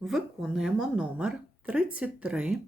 Виконуємо номер 33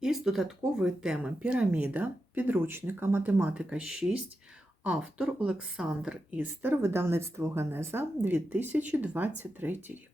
із додаткової теми Піраміда підручника Математика 6, автор Олександр Істер, видавництво Генеза 2023 рік.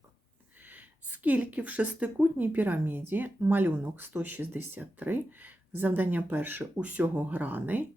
Скільки в шестикутній піраміді малюнок 163, завдання перше усього граней,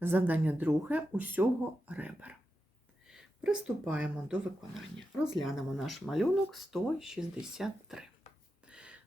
завдання друге усього ребер. Приступаємо до виконання. Розглянемо наш малюнок 163.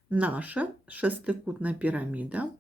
Наша шестикутна піраміда,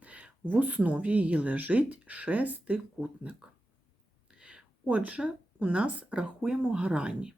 в основі її лежить шестикутник. Отже, у нас рахуємо грані.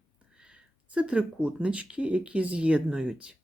Це трикутнички, які з'єднують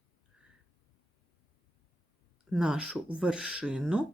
нашу вершину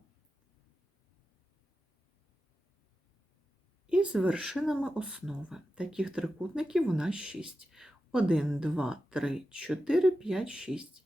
із вершинами основи. Таких трикутників у нас 6. 1, 2, 3, 4, 5, 6.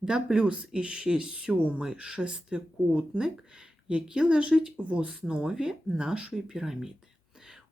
Да плюс іще сьомий шестикутник, який лежить в основі нашої піраміди.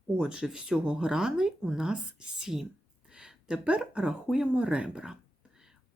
Отже, всього граней у нас 7. Тепер рахуємо ребра.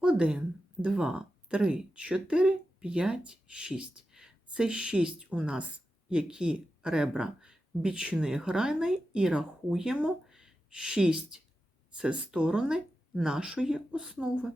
1, 2, 3, 4, 5, 6. Це 6 у нас які ребра бічних граней, і рахуємо 6 це сторони нашої основи.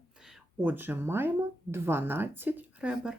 Отже, маємо 12 ребер.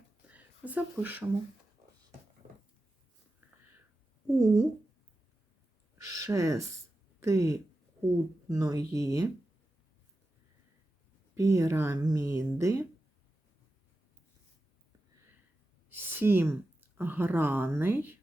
Запишемо. У шестикутної піраміди сім граней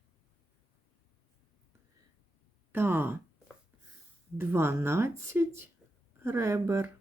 та 12 ребер.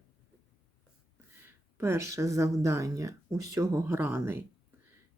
Перше завдання усього граней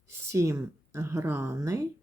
7 граней,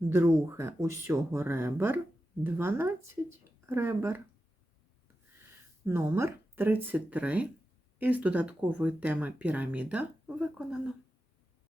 друге усього ребер 12 ребер. Номер 33 із додаткової теми піраміда виконано.